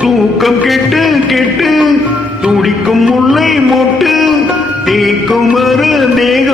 தூக்கம் கெட்டு கெட்டு துடிக்கும் முல்லை மொட்டு தேக்கும் மறு தேக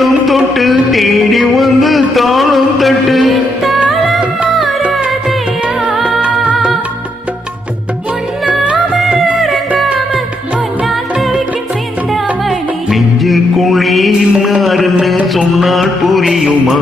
இன்னாருன்னு சொன்னால் புரியுமா?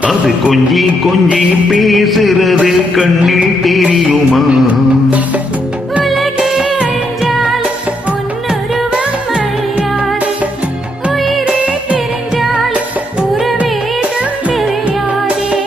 அது கொஞ்சி கொஞ்சி பேசுறது கண்ணில் தெரியுமா?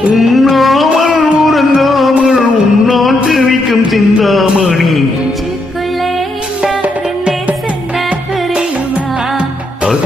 உண்ணாமல் உறங்காமல் உன்னால் தெரிவிக்கும் சிந்தாமணி.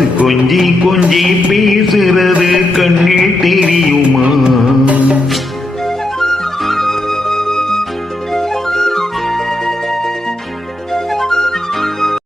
கொஞ்சி கொஞ்சி பேசுறது கண்ணில் தெரியுமா?